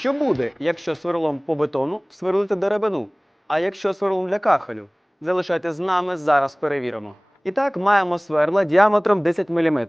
Що буде, якщо сверлом по бетону сверлити деревину? А якщо сверлом для кахелю? Залишайте з нами, зараз перевіримо. І так, маємо сверла діаметром 10 мм.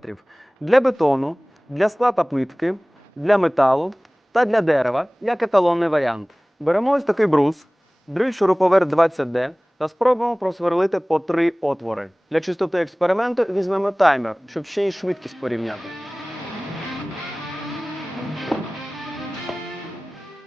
Для бетону, для скла та плитки, для металу та для дерева, як еталонний варіант. Беремо ось такий брус, дриль шуруповерт 20D та спробуємо просверлити по три отвори. Для чистоти експерименту візьмемо таймер, щоб ще й швидкість порівняти.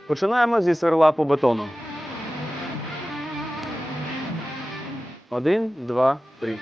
Починаємо зі сверла по бетону. Один, два, три.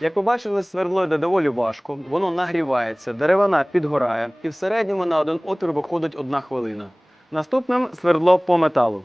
Як побачили, свердло йде доволі важко, воно нагрівається, деревина підгорає, і в середньому на один отвір виходить одна хвилина. Наступним свердло по металу.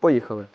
Поїхали.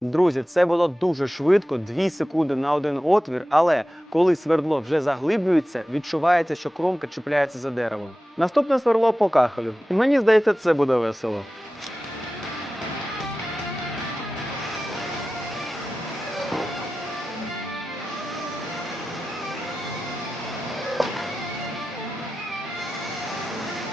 Друзі, це було дуже швидко, 2 секунди на один отвір, але коли свердло вже заглиблюється, відчувається, що кромка чіпляється за деревом. Наступне сверло по кахелю. І мені здається, це буде весело.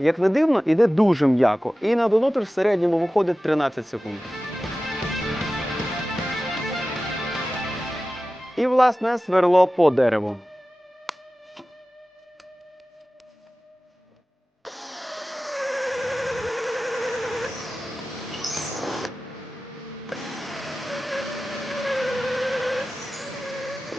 Як не дивно, іде дуже м'яко, і на донотер в середньому виходить 13 секунд. І, власне, сверло по дереву.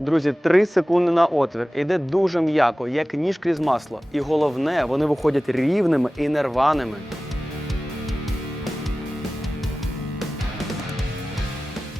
Друзі, 3 секунди на отвір. Іде дуже м'яко, як ніж крізь масло. І головне, вони виходять рівними і нерваними.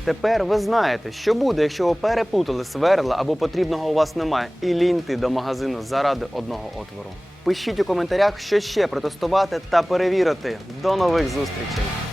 Тепер ви знаєте, що буде, якщо ви переплутали сверла або потрібного у вас немає, і ліньте до магазину заради одного отвору. Пишіть у коментарях, що ще протестувати та перевірити. До нових зустрічей!